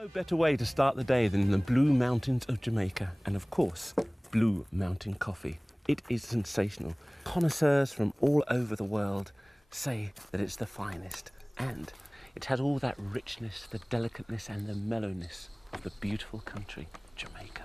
No better way to start the day than the Blue Mountains of Jamaica, and of course, Blue Mountain coffee. It is sensational. Connoisseurs from all over the world say that it's the finest, and it has all that richness, the delicateness, and the mellowness of the beautiful country, Jamaica.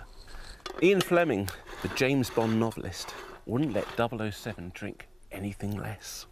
Ian Fleming, the James Bond novelist, wouldn't let 007 drink anything less.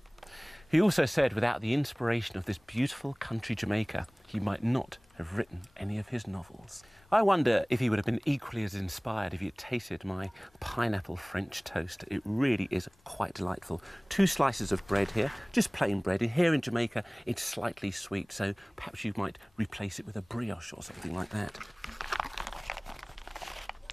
He also said without the inspiration of this beautiful country Jamaica, he might not have written any of his novels. I wonder if he would have been equally as inspired if he had tasted my pineapple French toast. It really is quite delightful. Two slices of bread here, just plain bread. And here in Jamaica, it's slightly sweet, so perhaps you might replace it with a brioche or something like that.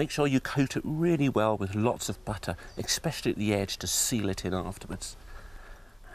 Make sure you coat it really well with lots of butter, especially at the edge to seal it in afterwards.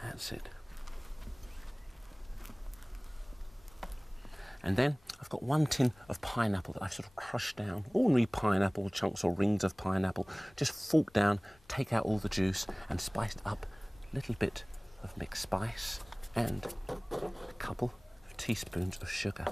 That's it. And then I've got one tin of pineapple that I've sort of crushed down, ordinary pineapple, chunks or rings of pineapple, just fork down, take out all the juice and spiced up a little bit of mixed spice and a couple of teaspoons of sugar.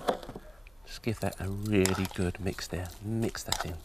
Just give that a really good mix there. Mix that in.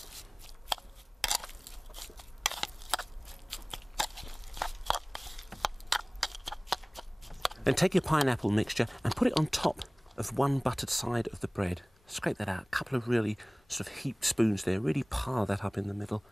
Then take your pineapple mixture and put it on top of one buttered side of the bread. Scrape that out, a couple of really sort of heaped spoons there, really pile that up in the middle.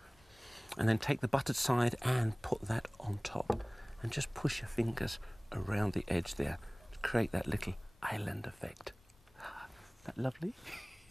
And then take the buttered side and put that on top. And just push your fingers around the edge there to create that little island effect. is That lovely?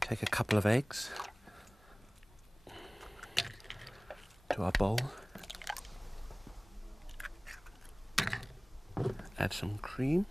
take a couple of eggs to our bowl. Add some cream.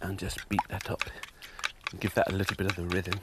And just beat that up. Give that a little bit of the rhythm.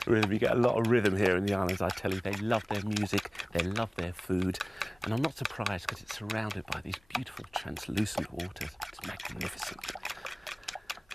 Rhythm. You get a lot of rhythm here in the islands I tell you. They love their music. They love their food. And I'm not surprised because it's surrounded by these beautiful translucent waters. It's magnificent.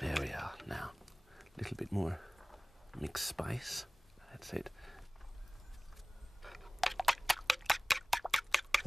There we are. Now a little bit more mixed spice. That's it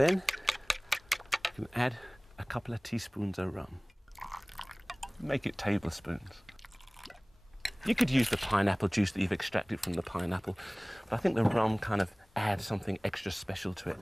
Then you can add a couple of teaspoons of rum. Make it tablespoons. You could use the pineapple juice that you've extracted from the pineapple, but I think the rum kind of adds something extra special to it.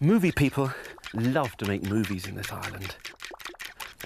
Movie people love to make movies in this island.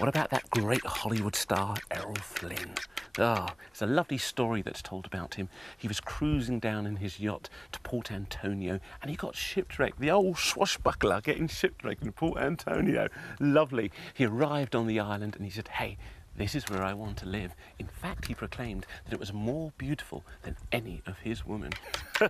What about that great Hollywood star, Errol Flynn? Ah, it's a lovely story that's told about him. He was cruising down in his yacht to Port Antonio and he got shipwrecked. The old swashbuckler getting shipwrecked in Port Antonio. Lovely. He arrived on the island and he said, Hey, this is where I want to live. In fact, he proclaimed that it was more beautiful than any of his women.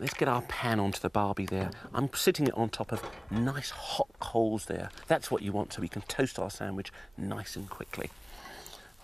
Let's get our pan onto the barbie there. I'm sitting it on top of nice hot coals there. That's what you want so we can toast our sandwich nice and quickly.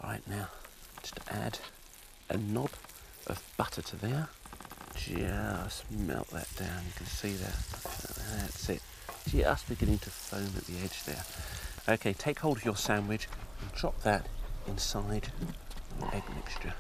All right, now, just add a knob of butter to there. Just melt that down. You can see that. That's it. Just beginning to foam at the edge there. Okay, take hold of your sandwich and drop that inside your egg mixture.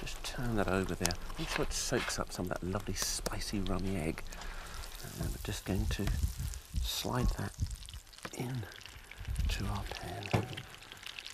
Just turn that over there. Make sure it soaks up some of that lovely spicy rummy egg. And we're just going to slide that in to our pan.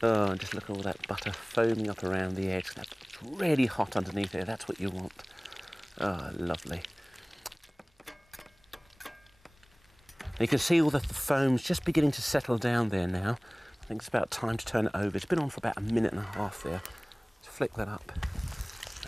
Oh, and just look at all that butter foaming up around the edge. That's really hot underneath there. That's what you want. Oh, lovely. You can see all the foams just beginning to settle down there now. I think it's about time to turn it over. It's been on for about a minute and a half there. Let's flick that up.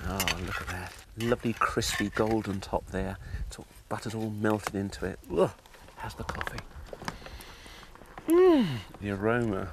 Oh, look at that. Lovely crispy golden top there. It's all, butter's all melted into it. Ugh, how's the coffee? Mmm, the aroma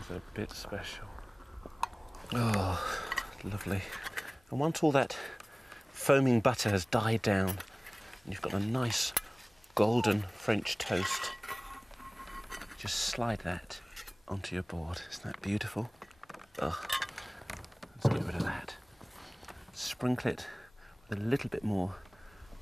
is a bit special. Oh, lovely. And once all that foaming butter has died down, and you've got a nice golden French toast, just slide that onto your board. Isn't that beautiful? Oh, let's get rid of that. Sprinkle it with a little bit more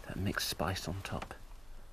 that mixed spice on top.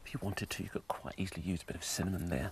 If you wanted to, you could quite easily use a bit of cinnamon there.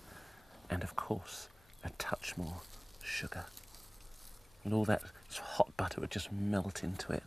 And of course, a touch more sugar. And all that hot butter would just melt into it.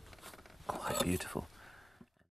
Quite beautiful.